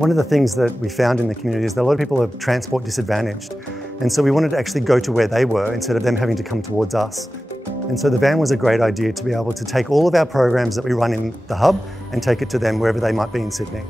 One of the things that we found in the community is that a lot of people are transport disadvantaged. And so we wanted to actually go to where they were instead of them having to come towards us. And so the van was a great idea to be able to take all of our programs that we run in the hub and take it to them wherever they might be in Sydney.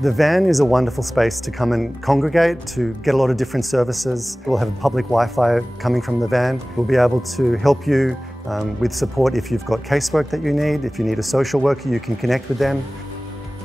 The van is a wonderful space to come and congregate, to get a lot of different services. We'll have public Wi-Fi coming from the van. We'll be able to help you um, with support if you've got casework that you need. If you need a social worker, you can connect with them.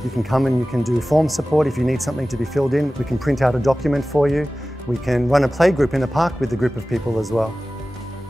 You can come and you can do form support if you need something to be filled in. We can print out a document for you. We can run a play group in the park with a group of people as well.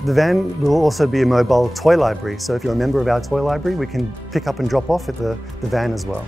The van will also be a mobile toy library, so if you're a member of our toy library, we can pick up and drop off at the, the van as well.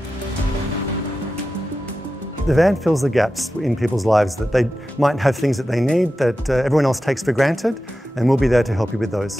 The van fills the gaps in people's lives that they might have things that they need that uh, everyone else takes for granted, and we'll be there to help you with those.